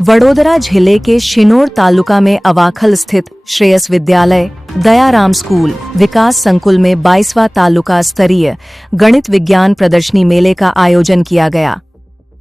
वडोदरा ज़िले के शिनोर तालुका में अवाखल स्थित श्रेयस विद्यालय, दयाराम स्कूल, विकास संकुल में 22वां तालुका स्तरीय गणित विज्ञान प्रदर्शनी मेले का आयोजन किया गया।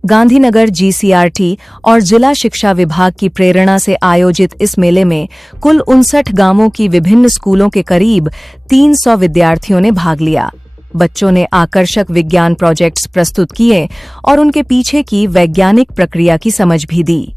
गांधीनगर जीसीआरटी और जिला शिक्षा विभाग की प्रेरणा से आयोजित इस मेले में कुल उनसठ गाँवों की विभिन्न स्कूलों के करीब 300 विद्यार्थियों ने भाग लिया। बच्चों ने आकर्षक विज्ञान प्रोजेक्ट्स प्रस्तुत किए और उनके पीछे की वैज्ञानिक प्रक्रिया की समझ भी दी।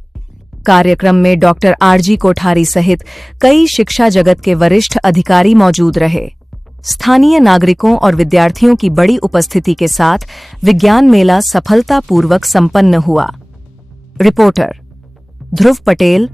कार्यक्रम में डॉक्टर आरजी कोठारी सहित कई शिक्षा जगत के वरिष्ठ अधिकारी मौजूद रहे स्थानीय नागरिकों और विद्यार्थियों की बड़ी उपस्थिति के साथ विज्ञान मेला सफलतापूर्वक संपन्न हुआ रिपोर्टर ध्रुव पटेल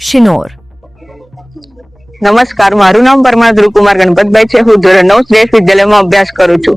शिनोर નમસ્કાર મારું નામ પરમાર ધ્રુવકુમાર ગણપતભાઈ છે હું ધોરણ નવ શ્રેષ્ઠ વિદ્યાલયમાં અભ્યાસ કરું છું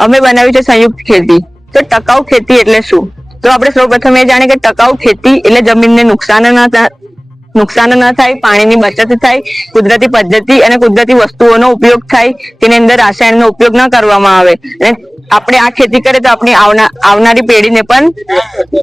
અમે બનાવી છે સંયુક્ત ખેતી તો ટકાઉ ખેતી એટલે શું તો આપણે સૌપ્રથમ એ જાણીએ કે ટકાઉ ખેતી એટલે જમીનને નુકસાન ન થા- નુકસાન ન થાય, પાણીની બચત થાય, કુદરતી પદ્ધતિ અને કુદરતી વસ્તુઓનો ઉપયોગ થાય, તેની અંદર રાસાયણનો ઉપયોગ ન કરવામાં આવે. અને આપણે આ ખેતી કરીએ તો આપણી આવના- આવનારી પેઢીને પણ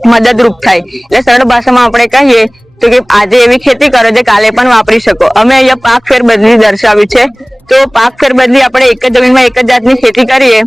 મદદરૂપ થાય. એટલે સરળ ભાષામાં આપણે કહીએ તો કે આજે એવી ખેતી કરો જે કાલે પણ વાપરી શકો. અમે અહીંયા પાક ફેર બદલી દર્શાવી છે. તો પાક ફેર બદલી આપણે એક જ જમીનમાં એક જ જાતની ખેતી કરીએ,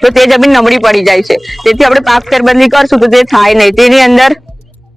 તો તે જમીન નબળી પડી જાય છે. તેથી આપણે પાક ફેર બદલી કરશું તો તે થાય નહીં. તેની અંદર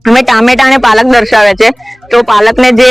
અમે ટામેટા અને પાલક દર્શાવે છે. તો પાલકને જે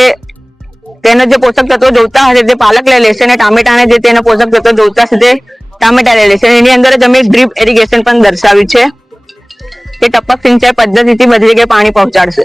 તેનો જે પોષક તત્વો જોતા હશે તે પાલક લઈ લેશે અને ટામેટાને જે તેના પોષક તત્વો જોતા હશે તે ટામેટા લઈ લેશે. એની અંદર જ અમે ડ્રીપ ઇરિગેશન પણ દર્શાવ્યું છે કે ટપક સિંચાઈ પદ્ધતિથી બધી જગ્યાએ પાણી પહોંચાડશે.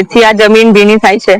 એથી આ જમીન ભીની થાય છે.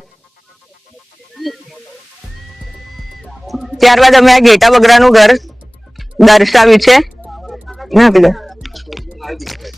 ત્યારબાદ અમે આ ઘેટા બગડાનું ઘર દર્શાવ્યું છે.